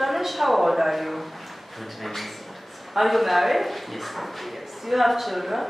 Danish, how old are you? 29 years. Are you married? Yes. Yes. You have children?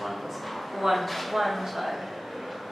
One person. One, one child.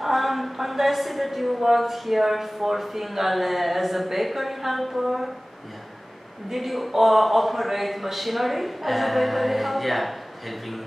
Um, and I see that you worked here for Fingale as a bakery helper. Yeah. Did you uh, operate machinery as a bakery Uh, helper? yeah, helping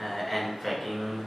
uh, and packing.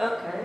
Okay.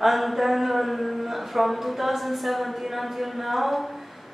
And then um, from 2017 until now,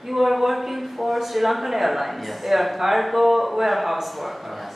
you are working for Sri Lankan Airlines, Yes. air cargo warehouse worker. Yes.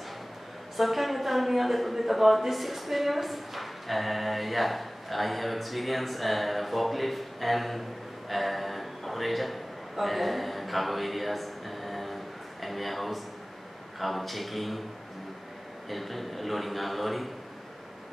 So can you tell me a little bit about this experience? Uh, yeah, I have experience uh, forklift and uh, operator. Okay. Uh, cargo areas uh, and warehouse, cargo checking, helping, loading, unloading.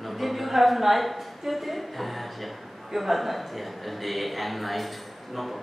No Did you have night duty? Uh, yeah, You had night. yeah, day and night, no problem.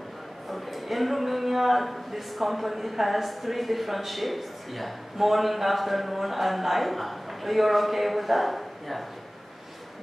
Okay. In Romania, this company has three different shifts: Yeah. morning, afternoon, and night. Ah, So you're okay with that? yeah.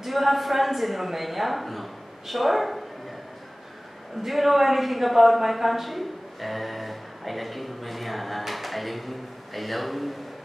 Do you have friends in Romania? No. Sure. Yeah. Do you know anything about my country? Uh, I like in Romania. Uh, I like. I love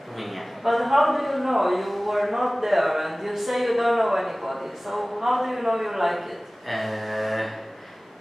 Romania. But how do you know? You were not there and you say you don't know anybody. So how do you know you like it? Uh,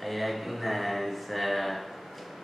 I uh, is, uh,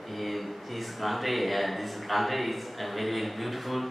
in this country. Uh, this country is uh, very very beautiful.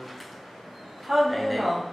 How do you know?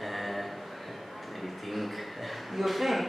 Uh, I think. You think?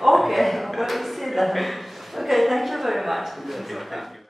Okay, well, we see that. Okay, thank you very much. Okay, thank you.